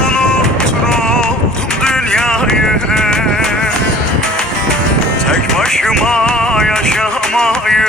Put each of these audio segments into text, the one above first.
Unutur dünyayı. Tek başıma yaşamayı.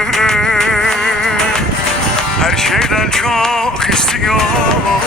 Her şeyden çok istiyorum.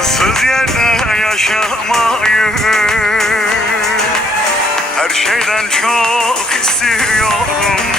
Issız yerde yaşamayı. Her şeyden çok istiyorum.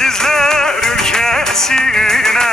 Kimsesizler ülkesine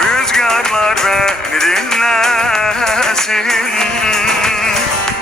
Rüzgarlar beni dinlesin.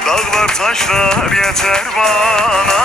Dağlar taşlar yeter bana.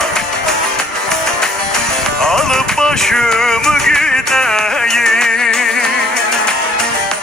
Alıp başımı gideyim.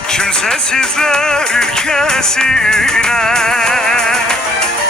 Kimsesizler ülkesine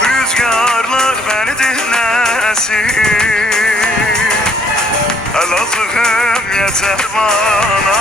Rüzgarlar beni dinlesin Elazığ'ım yeter bana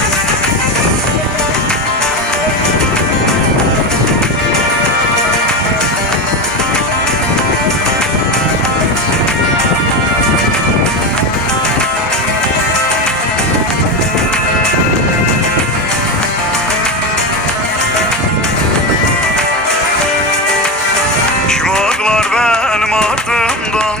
Kim ağlar benim ardımdan.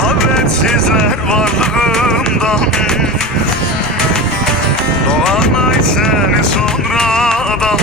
Habersizler varlığımdan. Doğanay seni sonradan.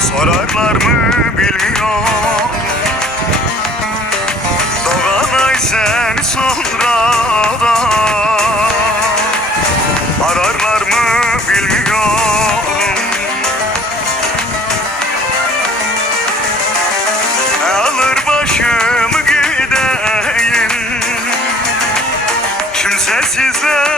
Sorarlar mı bilmiyorum. Doğanay seni sonradan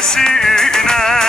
ülkesine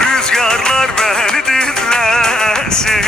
Rüzgarlar beni dinlesin.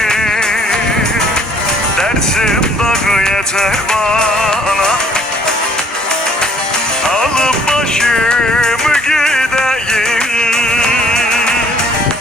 Dersim dağı yeter bana. Alıp başımı gideyim.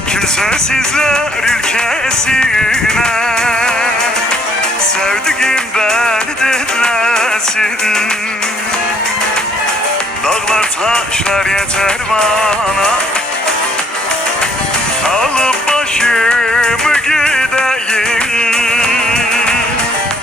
Kimsesizler ülkesine. Sevdiğim taşlar yeter bana. Alıp başımı gideyim.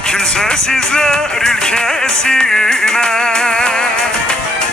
Kimsesizler ülkesine.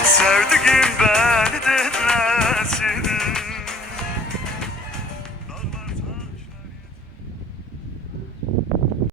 Sevdiğim beni dinlesin